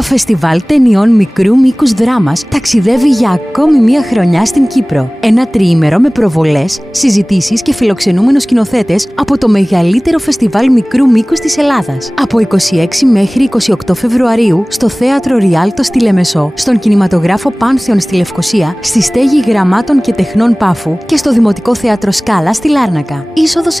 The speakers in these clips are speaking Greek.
Το Φεστιβάλ Ταινιών Μικρού Μήκους Δράμας ταξιδεύει για ακόμη μία χρονιά στην Κύπρο. Ένα τριήμερο με προβολές, συζητήσεις και φιλοξενούμενους σκηνοθέτες από το μεγαλύτερο φεστιβάλ μικρού μήκους της Ελλάδας. Από 26 μέχρι 28 Φεβρουαρίου στο Θέατρο Ριάλτος στη Λεμεσό, στον κινηματογράφο Πάνθεων στη Λευκοσία, στη Στέγη Γραμμάτων και Τεχνών Πάφου και στο Δημοτικό Θέατρο Σκάλα στη Λάρνακα. Είσοδος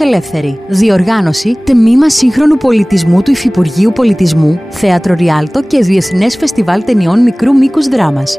ελεύθερη. Διοργάνωση Τμήμα Σύγχρονου Πολιτισμού του Υφυπουργείου Πολιτισμού, Θέατρο Ριάλτο και Διεθνέ Φεστιβάλ Ταινιών Μικρού Μήκους Δράμας.